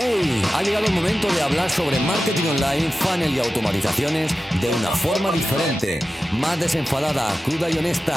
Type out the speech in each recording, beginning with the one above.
¡Hey! Ha llegado el momento de hablar sobre marketing online, funnel y automatizaciones de una forma diferente, más desenfadada, cruda y honesta.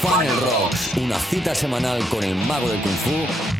Funnel Rocks, una cita semanal con el mago del Kung Fu,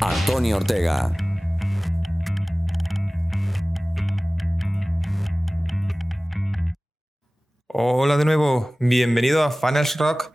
Antonio Ortega. Hola de nuevo, bienvenido a Funnels Rock.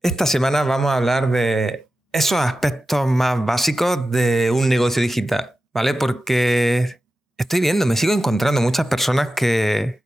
Esta semana vamos a hablar de esos aspectos más básicos de un negocio digital. ¿Vale? Porque estoy viendo, me sigo encontrando muchas personas que,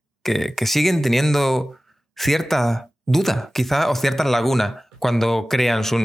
siguen teniendo ciertas dudas, quizás, o ciertas lagunas cuando crean su,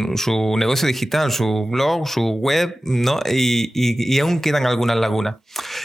negocio digital, su blog, su web, ¿no? Y, aún quedan algunas lagunas.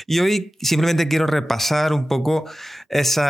Y hoy simplemente quiero repasar un poco esos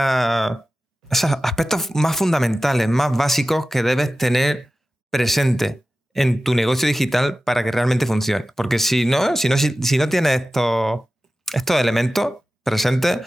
aspectos más fundamentales, más básicos que debes tener presente en tu negocio digital para que realmente funcione. Porque si no, si no, si, no tienes estos, estos elementos presentes,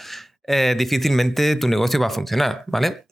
eh, difícilmente tu negocio va a funcionar, ¿vale?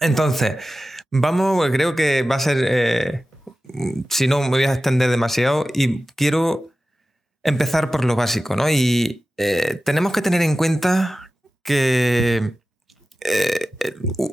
Entonces, vamos, creo que va a ser, eh, si no me voy a extender demasiado y quiero empezar por lo básico, ¿no? Y eh, tenemos que tener en cuenta que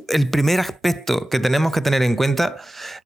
el primer aspecto que tenemos que tener en cuenta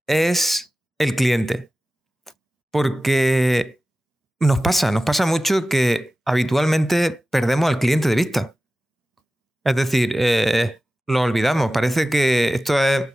es el cliente. Porque nos pasa, nos pasa mucho que habitualmente perdemos al cliente de vista. Es decir, eh, lo olvidamos. Parece que esto es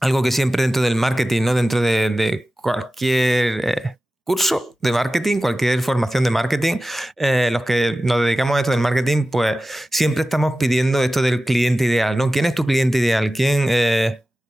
algo que siempre dentro del marketing, ¿no? Dentro de, cualquier eh, curso de marketing, cualquier formación de marketing, eh, los que nos dedicamos a esto del marketing, pues siempre estamos pidiendo esto del cliente ideal, ¿no? ¿Quién es tu cliente ideal? ¿Quién?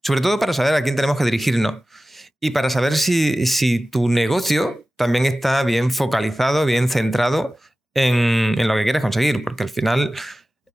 sobre todo para saber a quién tenemos que dirigirnos y para saber si, tu negocio también está bien focalizado, bien centrado en, lo que quieres conseguir, porque al final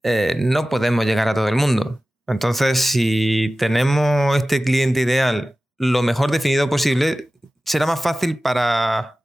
eh, no podemos llegar a todo el mundo. Entonces, si tenemos este cliente ideal lo mejor definido posible, será más fácil para,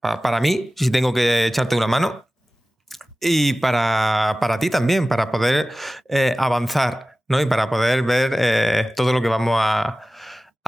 para, mí, si tengo que echarte una mano, y para, ti también, para poder eh, avanzar, ¿no? Y para poder ver eh, todo lo que vamos a,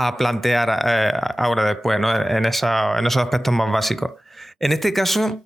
a plantear eh, ahora después, ¿no? en, esos aspectos más básicos. En este caso,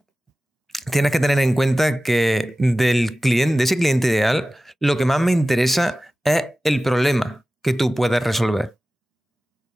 tienes que tener en cuenta que del cliente, de ese cliente ideal, lo que más me interesa es el problema que tú puedes resolver.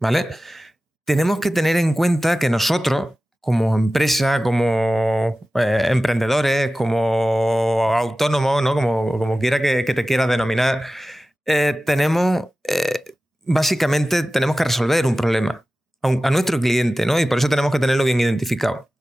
¿Vale? Tenemos que tener en cuenta que nosotros, como empresa, como eh, emprendedores, como autónomos, ¿no? como, como quiera que, te quieras denominar, eh, tenemos básicamente tenemos que resolver un problema a, nuestro cliente, ¿no? Y por eso tenemos que tenerlo bien identificado.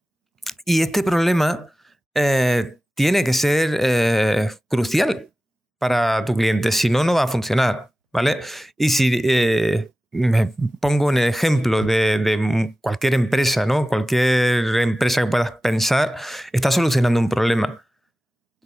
Y este problema eh, tiene que ser eh, crucial para tu cliente, si no, no va a funcionar, ¿vale? Y si eh, me pongo en el ejemplo de, cualquier empresa, ¿no? Cualquier empresa que puedas pensar, está solucionando un problema.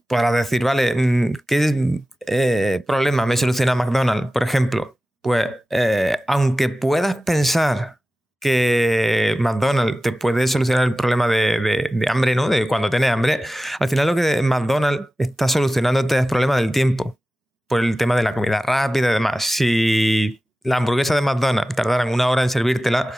Podrás decir, vale, mm, ¿qué problema me soluciona McDonald's, por ejemplo? Pues eh, aunque puedas pensar que McDonald's te puede solucionar el problema de, hambre, ¿no? De cuando tienes hambre, al final lo que McDonald's está solucionándote es el problema del tiempo, por el tema de la comida rápida y demás. Si la hamburguesa de McDonald's tardaran una hora en servírtela,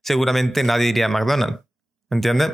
seguramente nadie iría a McDonald's. ¿Entiendes?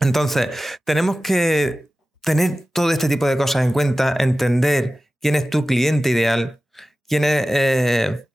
Entonces, tenemos que tener todo este tipo de cosas en cuenta, entender quién es tu cliente ideal, quién eh,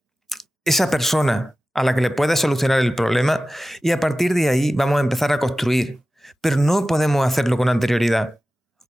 esa persona a la que le puedes solucionar el problema y a partir de ahí vamos a empezar a construir. Pero no podemos hacerlo con anterioridad.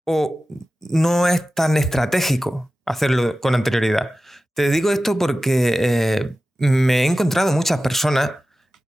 O no es tan estratégico hacerlo con anterioridad. Te digo esto porque eh, me he encontrado muchas personas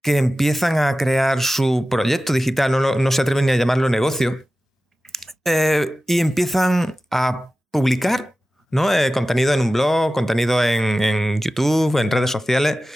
que empiezan a crear su proyecto digital, no, se atreven ni a llamarlo negocio, eh, y empiezan a publicar ¿no? Eh, contenido en un blog, contenido en, YouTube, en redes sociales,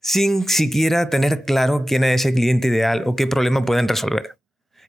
sin siquiera tener claro quién es ese cliente ideal o qué problema pueden resolver.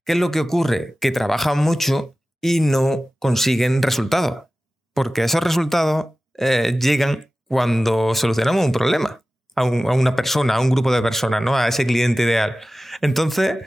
¿Qué es lo que ocurre? Que trabajan mucho y no consiguen resultados, porque esos resultados eh, llegan cuando solucionamos un problema a, una persona, a un grupo de personas, ¿no? a ese cliente ideal. Entonces,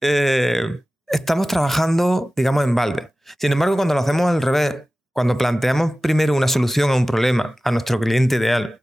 eh, estamos trabajando, digamos, en balde. Sin embargo, cuando lo hacemos al revés, cuando planteamos primero una solución a un problema a nuestro cliente ideal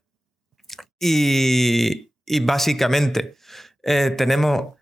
y, básicamente eh, tenemos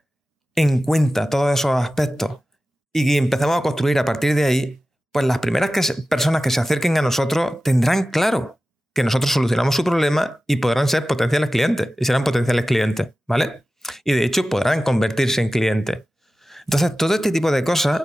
en cuenta todos esos aspectos y empezamos a construir a partir de ahí, pues las primeras personas que se acerquen a nosotros tendrán claro que nosotros solucionamos su problema y podrán ser potenciales clientes y serán potenciales clientes, ¿vale? Y de hecho podrán convertirse en clientes. Entonces, todo este tipo de cosas,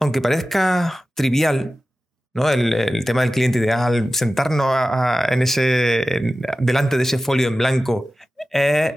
aunque parezca trivial, ¿no? El, tema del cliente ideal, sentarnos en ese, delante de ese folio en blanco, es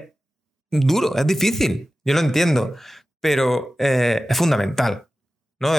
duro, es difícil, yo lo entiendo, pero eh, es fundamental. ¿no?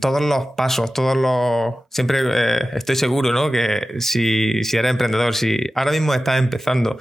Todos los pasos, todos los. Siempre eh, estoy seguro, ¿no? Que si, si eres emprendedor, si ahora mismo estás empezando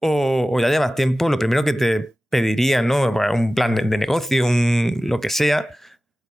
o, ya llevas tiempo, lo primero que te pedirían, ¿no? Pues un plan de, negocio, un, lo que sea,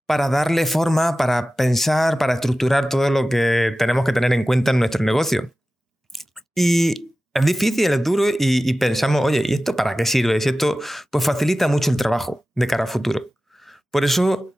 para darle forma, para pensar, para estructurar todo lo que tenemos que tener en cuenta en nuestro negocio. Y es difícil, es duro y, pensamos, oye, ¿y esto para qué sirve? Si esto pues facilita mucho el trabajo de cara a futuro. Por eso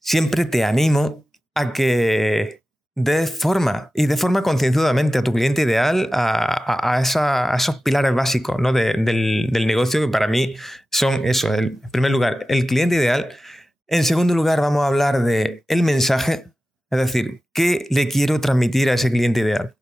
siempre te animo a que des forma y de forma concienzudamente a tu cliente ideal, a, esos pilares básicos del, negocio que para mí son eso. en primer lugar, el cliente ideal. En segundo lugar, vamos a hablar de el mensaje, es decir, qué le quiero transmitir a ese cliente ideal.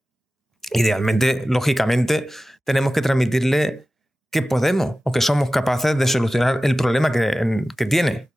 Idealmente, lógicamente, tenemos que transmitirle que podemos o que somos capaces de solucionar el problema que, que tiene.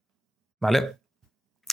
¿Vale?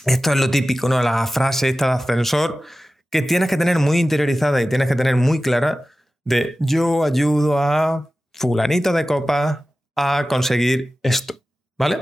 Esto es lo típico, ¿no? La frase esta de ascensor que tienes que tener muy interiorizada y tienes que tener muy clara de yo ayudo a fulanito de copa a conseguir esto, ¿vale?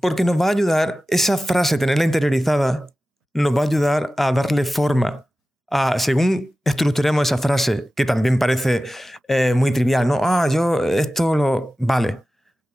Porque nos va a ayudar, esa frase, tenerla interiorizada, nos va a ayudar a darle forma a, según estructuremos esa frase, que también parece eh, muy trivial, ¿no? Ah, yo esto lo... Vale.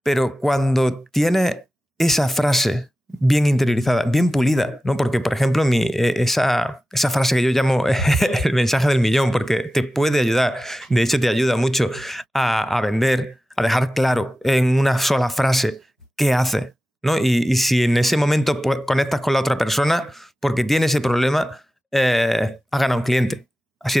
Pero cuando tiene esa frase bien interiorizada, bien pulida, ¿no? Porque, por ejemplo, mi, e, esa, esa, frase que yo llamo el mensaje del millón, porque te puede ayudar, de hecho te ayuda mucho a, vender, a dejar claro en una sola frase qué hace, ¿no? Y, si en ese momento conectas con la otra persona, porque tiene ese problema, eh, ha ganado un cliente. Así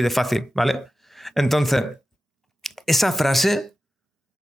de fácil, ¿vale? Entonces, esa frase,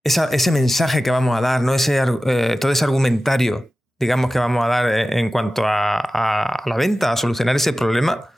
ese mensaje que vamos a dar, ¿no? Ese, eh, todo ese argumentario digamos, que vamos a dar eh, en cuanto a, la venta, a solucionar ese problema,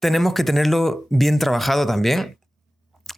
tenemos que tenerlo bien trabajado también,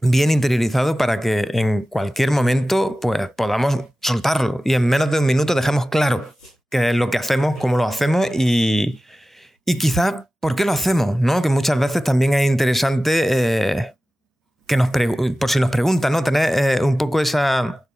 bien interiorizado para que en cualquier momento pues, podamos soltarlo y en menos de un minuto dejemos claro qué es lo que hacemos, cómo lo hacemos y, y quizás por qué lo hacemos, ¿no? Que muchas veces también es interesante eh, que nos por si nos preguntan, ¿no? Tener eh, un poco esa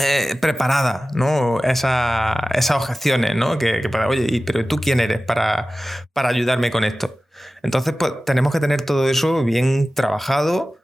eh, preparada, ¿no? esas objeciones, ¿no? Que, que oye, pero tú quién eres para, para ayudarme con esto? Entonces, pues tenemos que tener todo eso bien trabajado,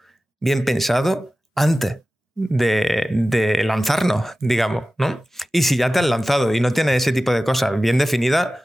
bien pensado antes de, lanzarnos, digamos, ¿no? Y si ya te has lanzado y no tienes ese tipo de cosas bien definidas,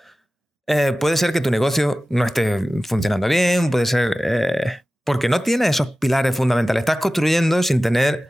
eh, puede ser que tu negocio no esté funcionando bien, puede ser eh, porque no tienes esos pilares fundamentales. Estás construyendo sin tener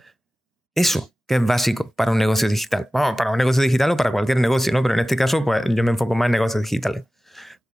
eso que es básico para un negocio digital. Vamos, para un negocio digital o para cualquier negocio, ¿no? Pero en este caso, pues yo me enfoco más en negocios digitales.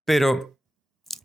Pero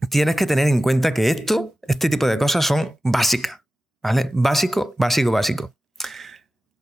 tienes que tener en cuenta que esto, este tipo de cosas son básicas, ¿vale? Básico, básico, básico.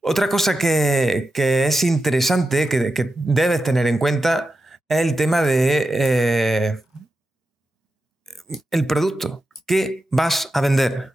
Otra cosa que, es interesante, que, debes tener en cuenta, es el tema de eh, el producto. ¿Qué vas a vender?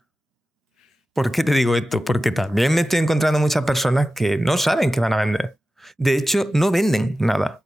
¿Por qué te digo esto? Porque también me estoy encontrando muchas personas que no saben qué van a vender. De hecho, no venden nada.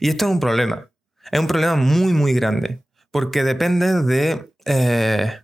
Y esto es un problema. Es un problema muy, muy grande. Porque depende de eh,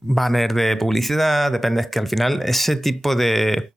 banner de publicidad, depende que al final ese tipo de...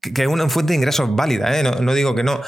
que es una fuente de ingresos válida, ¿eh? no, no digo que no.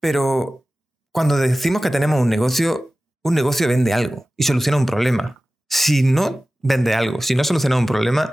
Pero cuando decimos que tenemos un negocio, un negocio vende algo y soluciona un problema. Si no vende algo, si no soluciona un problema,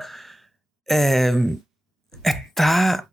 Em, está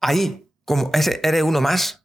ahí, como eres uno más.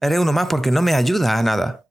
Eres uno más porque no me ayuda a nada.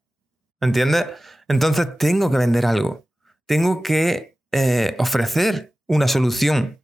¿Entiendes? Entonces tengo que vender algo. Tengo que eh, ofrecer una solución.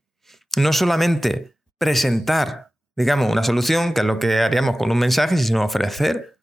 No solamente presentar, digamos, una solución, que es lo que haríamos con un mensaje, sino ofrecer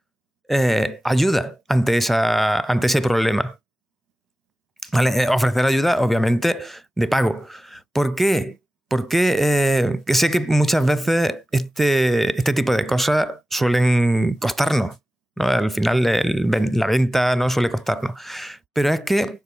eh, ayuda ante, esa, ante ese problema. Eh, ofrecer ayuda, obviamente, de pago. ¿Por qué? Porque sé que muchas veces este, este tipo de cosas suelen costarnos. Al final la venta no suele costarnos. Pero es que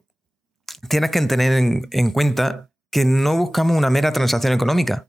tienes que tener en, cuenta que no buscamos una mera transacción económica.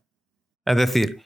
Es decir,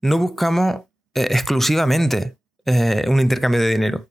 no buscamos eh, exclusivamente eh, un intercambio de dinero.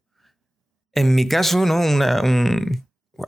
En mi caso, ¿no?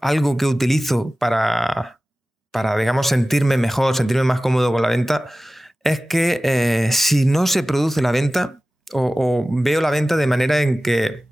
algo que utilizo para, para, digamos, sentirme mejor, sentirme más cómodo con la venta, es que eh, si no se produce la venta, o, veo la venta de manera en que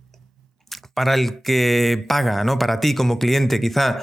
para el que paga, ¿no? Para ti como cliente, quizá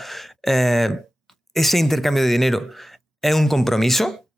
ese intercambio de dinero es un compromiso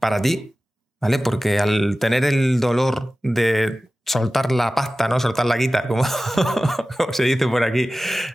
para ti, ¿vale? Porque al tener el dolor de soltar la pasta, ¿no? Soltar la guita, como, se dice por aquí,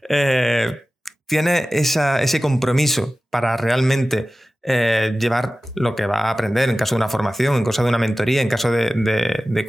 eh, tiene ese compromiso para realmente eh, llevar lo que va a aprender en caso de una formación, en caso de una mentoría, en caso de,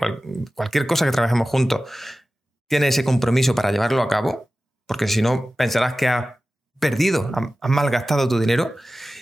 cualquier cosa que trabajemos juntos, tiene ese compromiso para llevarlo a cabo, porque si no pensarás que has perdido, has malgastado tu dinero.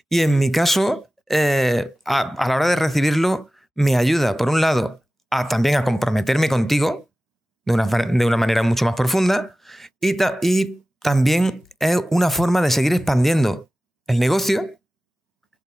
Y en mi caso, eh, a, la hora de recibirlo, me ayuda, por un lado, a también a comprometerme contigo de una, de una manera mucho más profunda y, también es una forma de seguir expandiendo el negocio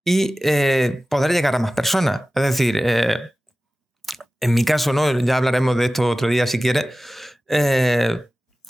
y eh, poder llegar a más personas. Es decir, eh, en mi caso, ¿no? ya hablaremos de esto otro día si quieres,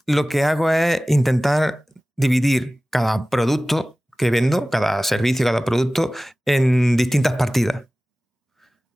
lo que hago es intentar dividir cada producto que vendo, cada servicio, cada producto, en distintas partidas.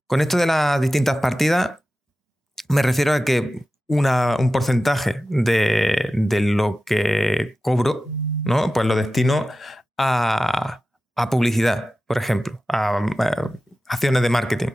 Con esto de las distintas partidas, me refiero a que un porcentaje de, de, lo que cobro, ¿no? Pues lo destino a, a publicidad por ejemplo, a, acciones de marketing,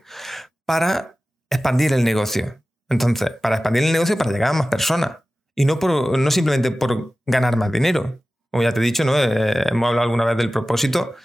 para expandir el negocio. Entonces, para expandir el negocio, para llegar a más personas. Y no, por, no simplemente por ganar más dinero. Como ya te he dicho, ¿no? Eh, hemos hablado alguna vez del propósito.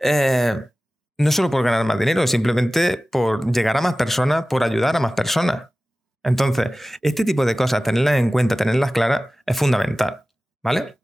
Eh, no solo por ganar más dinero, simplemente por llegar a más personas, por ayudar a más personas. Entonces, este tipo de cosas, tenerlas en cuenta, tenerlas claras, es fundamental. ¿Vale?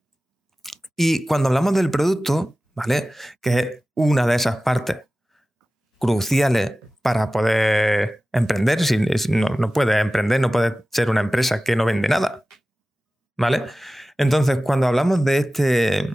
Y cuando hablamos del producto, ¿vale? Que es una de esas partes cruciales para poder emprender. Si, no, no puedes emprender, no puedes ser una empresa que no vende nada, ¿vale? Entonces, cuando hablamos de este,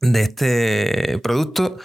de este producto,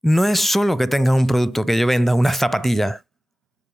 no es solo que tenga un producto, que yo venda una zapatilla,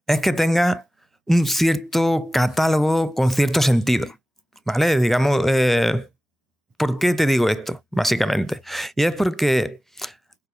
es que tenga un cierto catálogo con cierto sentido, ¿vale? Digamos, eh, ¿Por qué te digo esto? Básicamente. Y es porque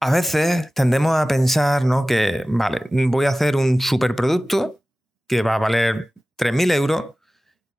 a veces tendemos a pensar, ¿no? Que, vale, voy a hacer un superproducto que va a valer 3.000 euros,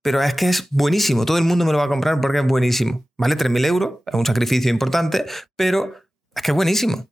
pero es que es buenísimo. Todo el mundo me lo va a comprar porque es buenísimo. Vale 3.000 euros, es un sacrificio importante, pero es que es buenísimo.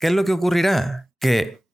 ¿Qué es lo que ocurrirá? Que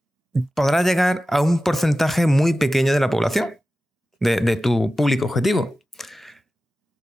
podrás llegar a un porcentaje muy pequeño de la población, de tu público objetivo.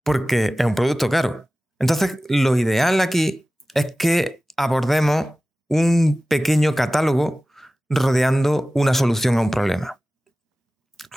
Porque es un producto caro. Entonces, lo ideal aquí es que abordemos un pequeño catálogo rodeando una solución a un problema.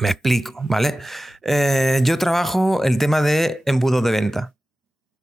Me explico, ¿vale? Eh, yo trabajo el tema de embudos de venta.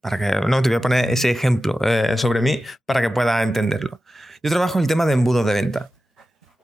Para que, no, te voy a poner ese ejemplo eh, sobre mí para que puedas entenderlo. Yo trabajo el tema de embudos de venta.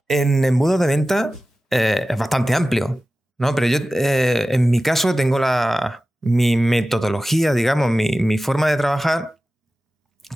En embudos de venta eh, es bastante amplio, ¿no? Pero yo, en mi caso, tengo la, mi metodología, digamos, mi, forma de trabajar,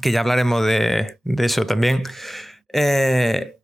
que ya hablaremos de, eso también.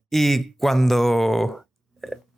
Y cuando,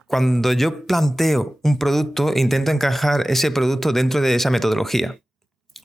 cuando yo planteo un producto, intento encajar ese producto dentro de esa metodología.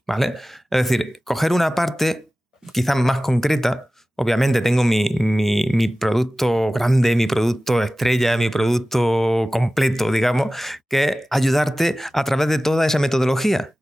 ¿Vale? Es decir, coger una parte quizás más concreta. Obviamente tengo mi, mi, producto grande, mi producto estrella, mi producto completo, digamos, que es ayudarte a través de toda esa metodología.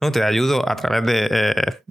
¿no? Te ayudo a través de eh,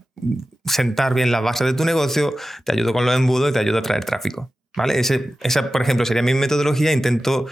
sentar bien las bases de tu negocio, te ayudo con los embudos y te ayudo a traer tráfico. ¿Vale? Esa, por ejemplo, sería mi metodología. Intento.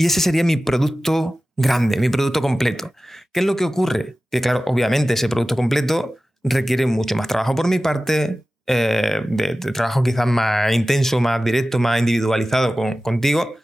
Y ese sería mi producto grande, mi producto completo. ¿Qué es lo que ocurre? Que, claro, obviamente ese producto completo requiere mucho más trabajo por mi parte, eh, de, trabajo quizás más intenso, más directo, más individualizado contigo.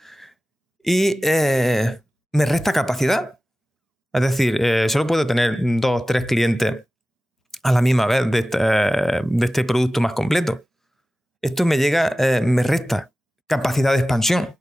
Y eh, me resta capacidad es decir, eh, solo puedo tener dos, tres clientes a la misma vez de este, producto más completo. Esto me llega, me resta capacidad de expansión.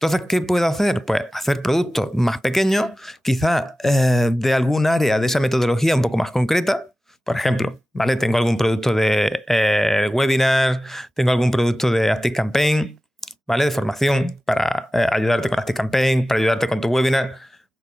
Entonces, ¿qué puedo hacer? Pues hacer productos más pequeños, quizás eh, de algún área de esa metodología un poco más concreta. Por ejemplo, ¿vale? Tengo algún producto de eh, webinar, tengo algún producto de ActiveCampaign, ¿vale? De formación para eh, ayudarte con ActiveCampaign, para ayudarte con tu webinar.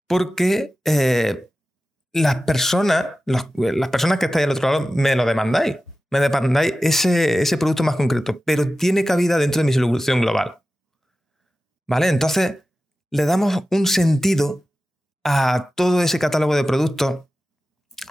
Porque las personas, las personas que estáis al otro lado me lo demandáis. Me demandáis ese, ese producto más concreto, pero tiene cabida dentro de mi solución global. ¿Vale? Entonces, le damos un sentido a todo ese catálogo de productos.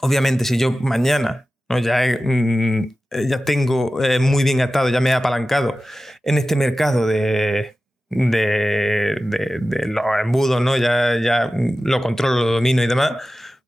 Obviamente, si yo mañana ¿no? ya, mm, ya tengo eh, muy bien atado, ya me he apalancado en este mercado de, de, de, los embudos, ¿no? ya, ya lo controlo, lo domino y demás,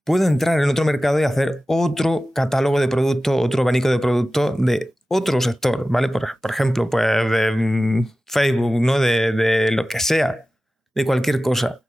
puedo entrar en otro mercado y hacer otro catálogo de productos, otro abanico de productos de otro sector, ¿vale? Por, ejemplo, pues de mm, Facebook, ¿no? De, lo que sea, de cualquier cosa.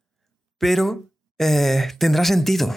Pero eh, tendrá sentido.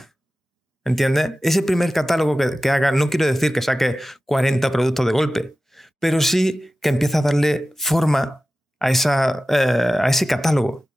¿Entiendes? Ese primer catálogo que, haga, no quiero decir que saque 40 productos de golpe, pero sí que empiece a darle forma a, esa, eh, a ese catálogo.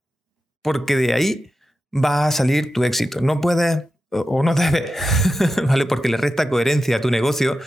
Porque de ahí va a salir tu éxito. No puedes o no debes, ¿vale? Porque le resta coherencia a tu negocio,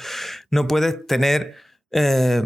no puedes tener eh,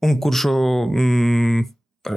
un curso, mm,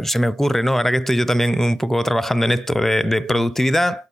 se me ocurre, ¿no? Ahora que estoy yo también un poco trabajando en esto de, productividad,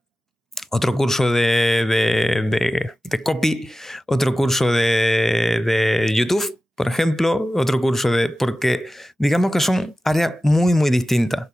otro curso de, copy, otro curso de, YouTube, por ejemplo, otro curso de... porque digamos que son áreas muy, muy distintas.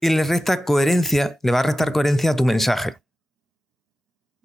Y le resta coherencia, le va a restar coherencia a tu mensaje.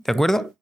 ¿De acuerdo?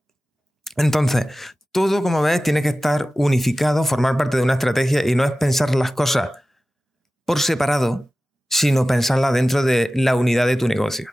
Entonces, todo, como ves, tiene que estar unificado, formar parte de una estrategia y no es pensar las cosas por separado, sino pensarla dentro de la unidad de tu negocio.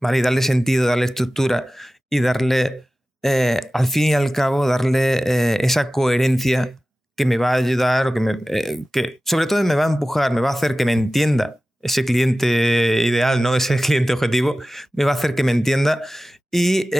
¿Vale? Y darle sentido, darle estructura y darle, eh, al fin y al cabo, darle eh, esa coherencia que me va a ayudar o que, eh, que sobre todo me va a empujar, me va a hacer que me entienda ese cliente ideal, ¿no? Ese cliente objetivo, me va a hacer que me entienda. Y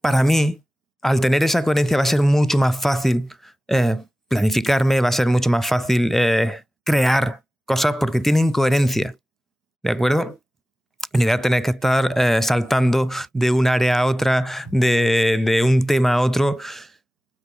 para mí, al tener esa coherencia va a ser mucho más fácil eh, planificarme, va a ser mucho más fácil eh, crear cosas porque tienen coherencia. ¿De acuerdo? En idea tener que estar eh, saltando de un área a otra, de, un tema a otro,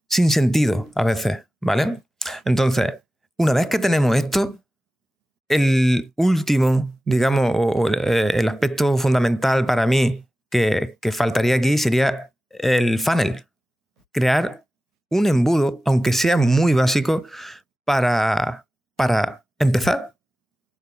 sin sentido a veces, ¿vale? Entonces, una vez que tenemos esto, el último, digamos, o, el aspecto fundamental para mí que, faltaría aquí sería el funnel crear un embudo, aunque sea muy básico, para, para empezar,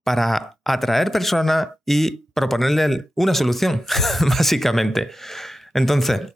para atraer personas y proponerle una solución, básicamente. Entonces,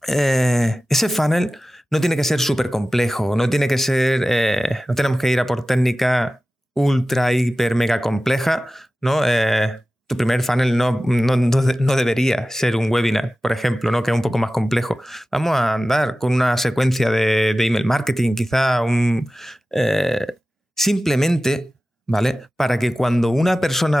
eh, ese funnel no tiene que ser súper complejo, no tiene que ser, eh, no tenemos que ir a por técnica ultra, hiper, mega compleja, ¿no? Eh, tu primer funnel no, no, debería ser un webinar, por ejemplo, ¿no? que es un poco más complejo. Vamos a andar con una secuencia de, email marketing, quizá un... Eh, simplemente, ¿vale? Para que cuando una persona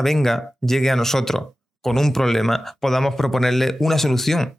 venga, llegue a nosotros con un problema, podamos proponerle una solución.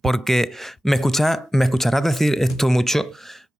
Porque me, me escucharás decir esto mucho,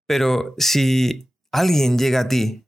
pero si alguien llega a ti,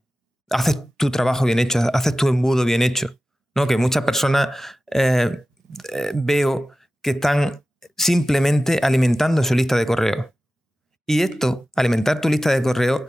haces tu trabajo bien hecho, haces tu embudo bien hecho, ¿no? Que muchas personas eh, eh, veo que están simplemente alimentando su lista de correo. Y esto, alimentar tu lista de correo,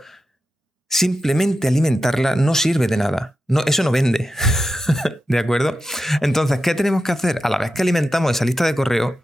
simplemente alimentarla no sirve de nada. No, eso no vende. ¿De acuerdo? Entonces, ¿qué tenemos que hacer? A la vez que alimentamos esa lista de correo,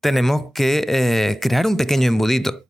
tenemos que eh, crear un pequeño embudito.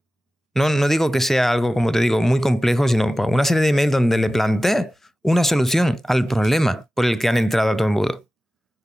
No, no, digo que sea algo, como te digo, muy complejo, sino pues, una serie de emails donde le plantees una solución al problema por el que han entrado a tu embudo.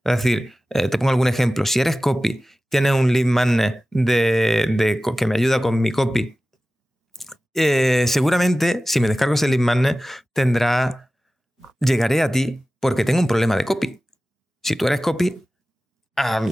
Es decir, eh, te pongo algún ejemplo. Si eres copy, tienes un lead magnet de, que me ayuda con mi copy, eh, seguramente si me descargo ese lead magnet tendrá, llegaré a ti porque tengo un problema de copy. Si tú eres copy, ah,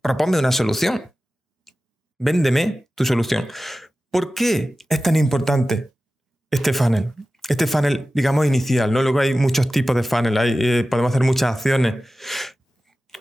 proponme una solución. Véndeme tu solución. ¿Por qué es tan importante este funnel? Este funnel, digamos, inicial, ¿no? Luego hay muchos tipos de funnel, eh, podemos hacer muchas acciones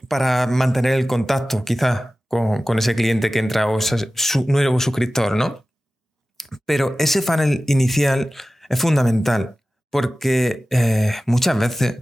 para mantener el contacto, quizás, con, ese cliente que entra o su nuevo suscriptor, ¿no? Pero ese funnel inicial es fundamental porque eh, muchas veces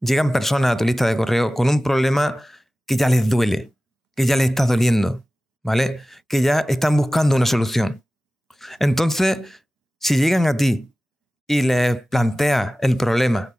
llegan personas a tu lista de correo con un problema que ya les duele, que ya les está doliendo, ¿vale? Que ya están buscando una solución. Entonces, si llegan a ti y les planteas el problema,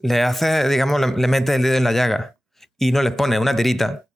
le haces, digamos, le, metes el dedo en la llaga y no les pones una tirita,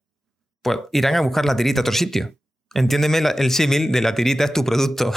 pues irán a buscar la tirita a otro sitio. Entiéndeme el símil de la tirita es tu producto.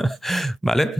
¿Vale?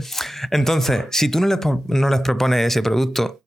Entonces, si tú no les, no les propones ese producto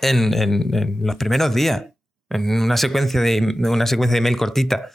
en, los primeros días, en una secuencia de, una secuencia de email cortita,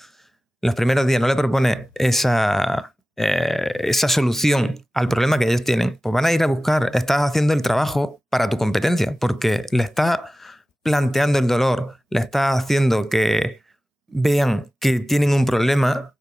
en los primeros días no le propones esa, eh, esa solución al problema que ellos tienen, pues van a ir a buscar, estás haciendo el trabajo para tu competencia, porque le estás planteando el dolor, le estás haciendo que vean que tienen un problema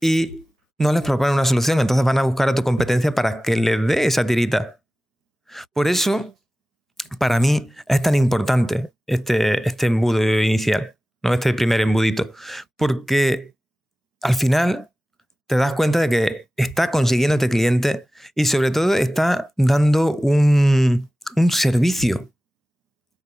y no les proponen una solución. Entonces van a buscar a tu competencia para que les dé esa tirita. Por eso, para mí es tan importante este, este embudo inicial, ¿no? este primer embudito. Porque al final te das cuenta de que está consiguiendo este cliente y sobre todo está dando un, un servicio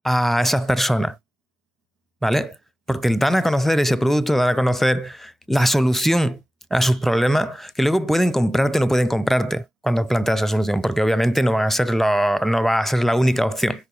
a esas personas. ¿Vale? Porque dan a conocer ese producto, dan a conocer la solución a sus problemas que luego pueden comprarte o no pueden comprarte cuando planteas esa solución, porque obviamente no, a ser no va a ser la única opción.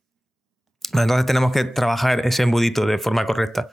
Entonces tenemos que trabajar ese embudito de forma correcta.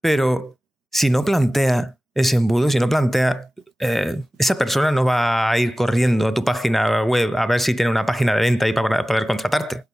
Pero si no plantea ese embudo, si no plantea, eh, esa persona no va a ir corriendo a tu página web a ver si tiene una página de venta ahí para poder contratarte.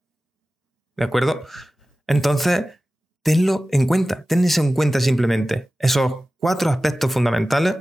¿De acuerdo? Entonces, tenlo en cuenta, tenés en cuenta simplemente esos cuatro aspectos fundamentales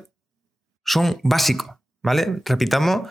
son básicos, ¿vale? Repitamos,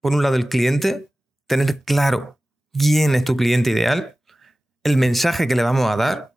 por un lado el cliente, tener claro quién es tu cliente ideal, el mensaje que le vamos a dar,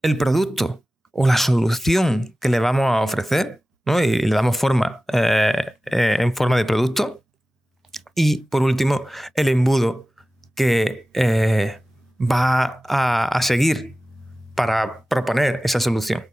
el producto o la solución que le vamos a ofrecer, ¿no? Y le damos forma eh, eh, en forma de producto. Y por último, el embudo que eh, va a, seguir para proponer esa solución.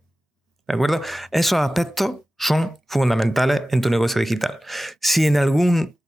¿De acuerdo? Esos aspectos son fundamentales en tu negocio digital. Si en algún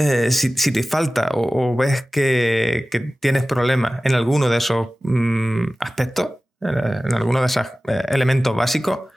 eh, si, te falta o, ves que, tienes problemas en alguno de esos mm, aspectos, en alguno de esos eh, elementos básicos,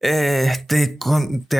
te,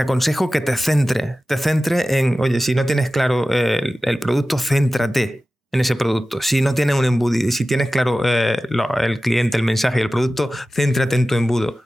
aconsejo que te centres. Te centres en, oye, si no tienes claro el, producto, céntrate en ese producto. Si no tienes un embudo, si tienes claro el cliente, el mensaje y el producto, céntrate en tu embudo.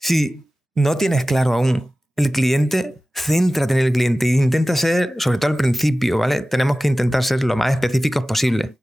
Si no tienes claro aún el cliente, céntrate en el cliente e intenta ser, sobre todo al principio, ¿vale? Tenemos que intentar ser lo más específicos posible.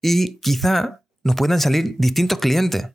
Y quizá nos puedan salir distintos clientes,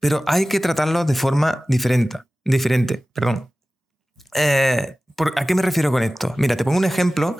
pero hay que tratarlos de forma diferente. diferente perdón. Eh, ¿A qué me refiero con esto? Mira, te pongo un ejemplo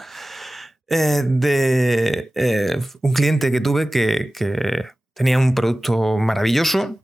eh, de eh, un cliente que tuve que, que tenía un producto maravilloso,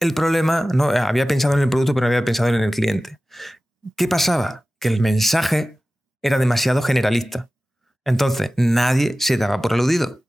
el problema, no, había pensado en el producto, pero no había pensado en el cliente. ¿Qué pasaba? Que el mensaje era demasiado generalista. Entonces, nadie se daba por aludido.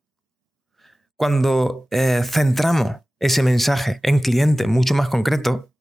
Cuando eh, centramos ese mensaje en cliente mucho más concreto,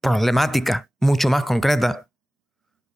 problemática mucho más concreta,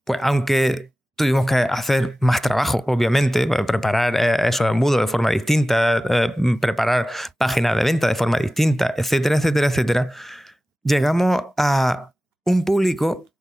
pues aunque tuvimos que hacer más trabajo, obviamente, pues, preparar eh, esos embudos de forma distinta, eh, preparar páginas de venta de forma distinta, etcétera, etcétera, etcétera, llegamos a un público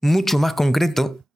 mucho más concreto,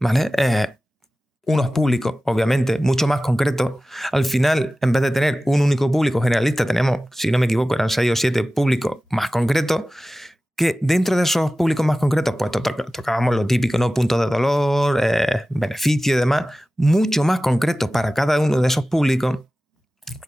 ¿vale? Eh, unos públicos, obviamente, mucho más concretos. Al final, en vez de tener un único público generalista, tenemos, si no me equivoco, eran seis o siete públicos más concretos que dentro de esos públicos más concretos, pues tocábamos lo típico, ¿no? Puntos de dolor, eh, beneficios y demás, mucho más concretos para cada uno de esos públicos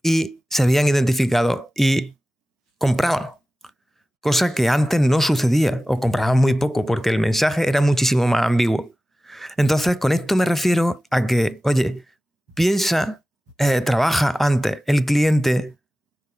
y se habían identificado y compraban. Cosa que antes no sucedía o compraban muy poco porque el mensaje era muchísimo más ambiguo. Entonces, con esto me refiero a que, oye, piensa, eh, trabaja antes el cliente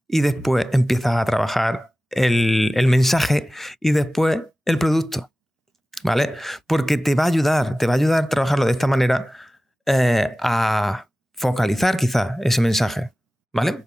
y después empieza a trabajar el, mensaje y después el producto. ¿Vale? Porque te va a ayudar, te va a ayudar a trabajarlo de esta manera eh, a focalizar quizá ese mensaje. ¿Vale?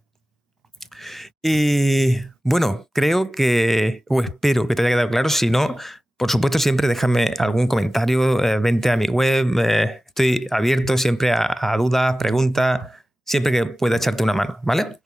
Y bueno, creo que, o espero que te haya quedado claro. Si no, por supuesto, siempre déjame algún comentario, eh, vente a mi web. Eh, estoy abierto siempre a, dudas, preguntas, siempre que pueda echarte una mano, ¿vale?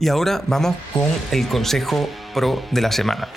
Y ahora vamos con el consejo pro de la semana.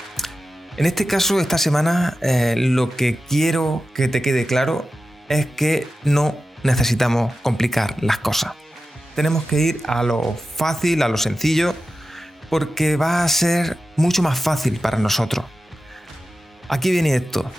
En este caso, esta semana, eh, lo que quiero que te quede claro es que no necesitamos complicar las cosas. Tenemos que ir a lo fácil, a lo sencillo, porque va a ser mucho más fácil para nosotros. Aquí viene esto.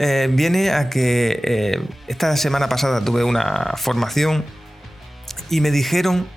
Eh, viene a que eh, esta semana pasada tuve una formación y me dijeron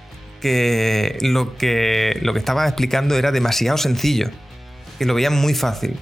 que lo que, lo que estaba explicando era demasiado sencillo, que lo veían muy fácil.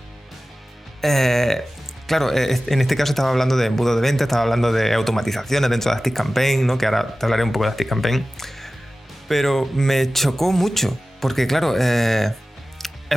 Eh, claro, en este caso estaba hablando de embudo de venta, estaba hablando de automatizaciones dentro de Active Campaign, ¿no? que ahora te hablaré un poco de Active Campaign. Pero me chocó mucho, porque claro, es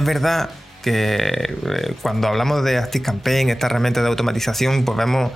verdad que eh, cuando hablamos de Active Campaign, esta herramienta de automatización, pues vemos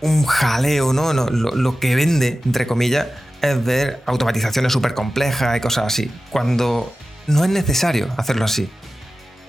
un jaleo, ¿no? Lo, que vende, entre comillas, es ver automatizaciones súper complejas y cosas así, cuando no es necesario hacerlo así.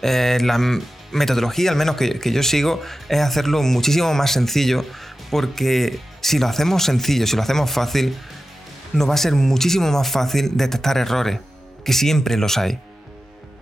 Eh, la metodología, al menos que, que yo sigo, es hacerlo muchísimo más sencillo, porque si lo hacemos sencillo, si lo hacemos fácil, nos va a ser muchísimo más fácil detectar errores, que siempre los hay.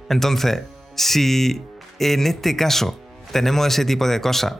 Entonces, si en este caso tenemos ese tipo de cosas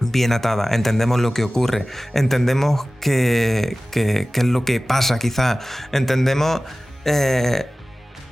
bien atadas, entendemos lo que ocurre, entendemos qué, es lo que pasa quizás, entendemos eh,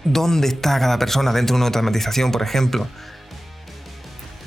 dónde está cada persona dentro de una automatización, por ejemplo,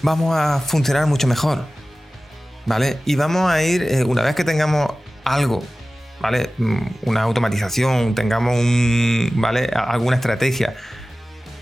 vamos a funcionar mucho mejor. ¿Vale? Y vamos a ir, eh, una vez que tengamos algo, ¿vale? Mm, una automatización, tengamos un, ¿vale? alguna estrategia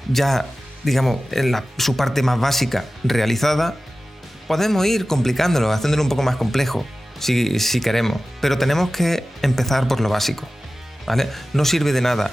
ya digamos, en su parte más básica realizada, podemos ir complicándolo, haciéndolo un poco más complejo, si, queremos. Pero tenemos que empezar por lo básico. ¿vale? No sirve de nada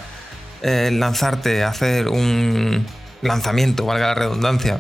eh, lanzarte hacer un lanzamiento, valga la redundancia,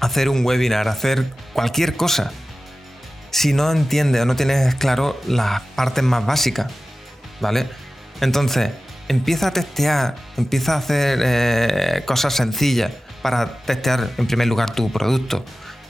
hacer un webinar, hacer cualquier cosa, si no entiendes o no tienes claro las partes más básicas. ¿Vale? Entonces, empieza a testear, empieza a hacer eh, cosas sencillas para testear en primer lugar tu producto,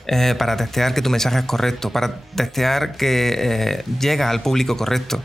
eh, para testear que tu mensaje es correcto, para testear que eh, llega al público correcto.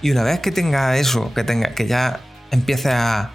Y una vez que tenga eso, que, tenga, que ya empiece a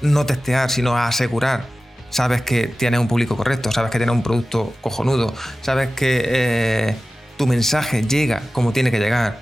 no testear, sino a asegurar, sabes que tienes un público correcto, sabes que tienes un producto cojonudo, sabes que tu mensaje llega como tiene que llegar.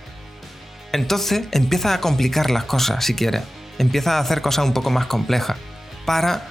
Entonces empieza a complicar las cosas si quieres empieza a hacer cosas un poco más complejas para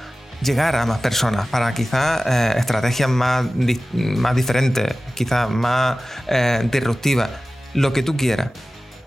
llegar a más personas, para quizás eh, estrategias más, más diferentes, quizás más eh, disruptivas, lo que tú quieras.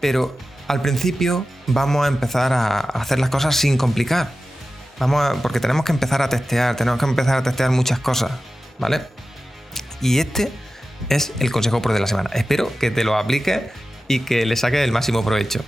Pero al principio vamos a empezar a hacer las cosas sin complicar. Vamos porque tenemos que empezar a testear, tenemos que empezar a testear muchas cosas, ¿vale? Y este es el consejo por de la semana. Espero que te lo apliques y que le saques el máximo provecho.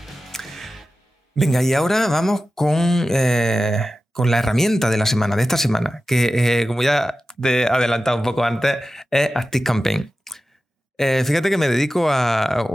Venga, y ahora vamos con, eh, con la herramienta de la semana, de esta semana, que eh, como ya te he adelantado un poco antes, es ActiveCampaign. Eh, fíjate que me dedico a.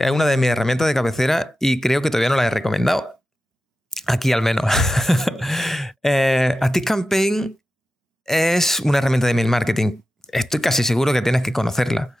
es una de mis herramientas de cabecera y creo que todavía no la he recomendado. Aquí al menos. eh, ActiveCampaign es una herramienta de email marketing. Estoy casi seguro que tienes que conocerla.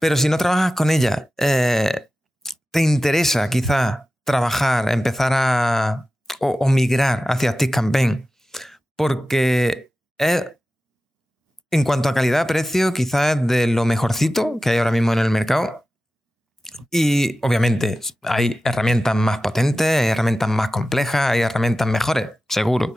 Pero si no trabajas con ella, te interesa quizá trabajar, empezar a. o, migrar hacia ActiveCampaign. Porque es. En cuanto a calidad-precio, quizás es de lo mejorcito que hay ahora mismo en el mercado. Y obviamente hay herramientas más potentes, hay herramientas más complejas, hay herramientas mejores, seguro.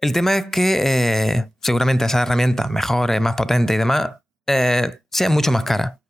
El tema es que eh, seguramente esas herramientas mejores, más potentes y demás, eh, sean mucho más caras.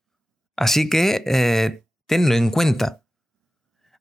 Así que eh, tenlo en cuenta.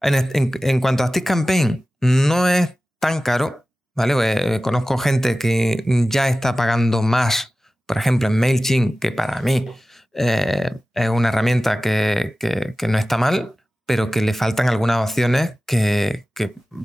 En, cuanto a Active Campaign, no es tan caro, ¿vale? Pues, eh, conozco gente que ya está pagando más, por ejemplo, en MailChimp, que para mí eh, es una herramienta que, no está mal, pero que le faltan algunas opciones que,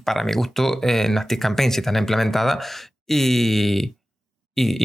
para mi gusto en Active Campaign sí están implementadas y,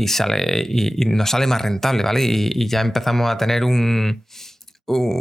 sale, y, nos sale más rentable, ¿vale? Y, ya empezamos a tener un,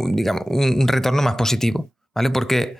digamos, un retorno más positivo, ¿vale? Porque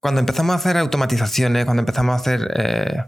cuando empezamos a hacer automatizaciones, cuando empezamos a hacer eh,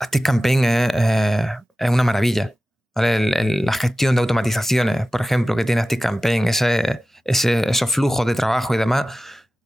Active Campaign es, una maravilla. la gestión de automatizaciones, por ejemplo, que tiene Active Campaign, ese, esos flujos de trabajo y demás,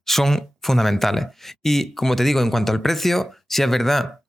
son fundamentales. Y como te digo, en cuanto al precio, si es verdad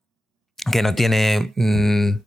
que no tiene mm,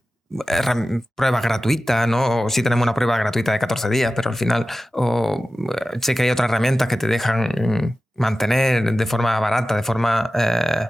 pruebas gratuitas, ¿no? O sí tenemos una prueba gratuita de 14 días, pero al final o, eh, sé que hay otras herramientas que te dejan mm, mantener de forma barata, de forma eh,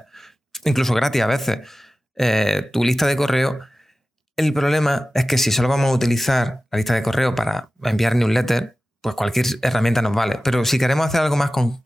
incluso gratis a veces, eh, tu lista de correo. El problema es que si solo vamos a utilizar la lista de correo para enviar newsletter, pues cualquier herramienta nos vale. Pero si queremos hacer algo más, con,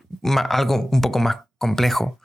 algo un poco más complejo,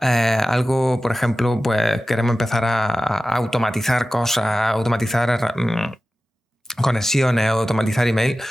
eh, algo, por ejemplo, pues queremos empezar a, automatizar cosas, a automatizar mm, conexiones, automatizar email,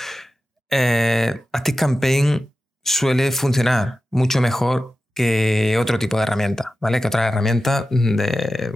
eh, ActiveCampaign suele funcionar mucho mejor que otro tipo de herramienta, ¿vale? Que otra herramienta de,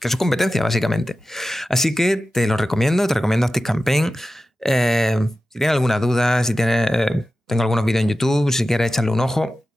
que es su competencia, básicamente. Así que te lo recomiendo, te recomiendo ActiveCampaign. Eh, si tienes alguna duda, si tienes, eh, tengo algunos vídeos en YouTube, si quieres echarle un ojo,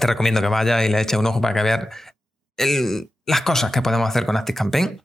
te recomiendo que vayas y le eches un ojo para que veas las cosas que podemos hacer con ActiveCampaign.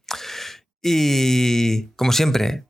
Y como siempre,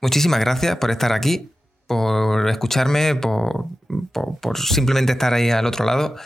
muchísimas gracias por estar aquí, por escucharme, por, simplemente estar ahí al otro lado.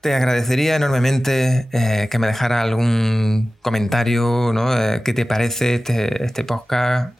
Te agradecería enormemente eh, que me dejara algún comentario, ¿no? Eh, ¿Qué te parece este, este podcast?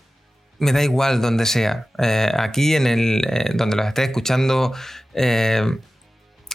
me da igual donde sea. Eh, aquí en el donde los estés escuchando en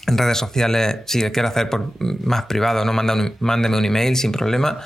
redes sociales, si lo quieres hacer por más privado, no mándame un email sin problema.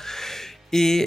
Y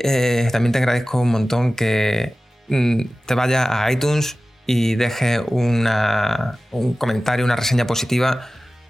también te agradezco un montón que mm, te vayas a iTunes y dejes una, un comentario, una reseña positiva.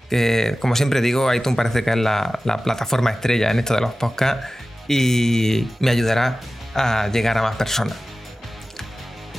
Que, como siempre digo, iTunes parece que es la, la plataforma estrella en esto de los podcasts y me ayudará a llegar a más personas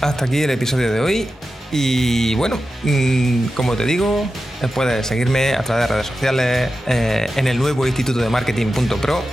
hasta aquí el episodio de hoy. Y bueno, mm, como te digo, puedes seguirme a través de redes sociales eh, en el nuevo instituto de marketing.pro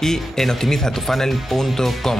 y en optimizatufunnel.com.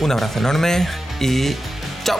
Un abrazo enorme y chao.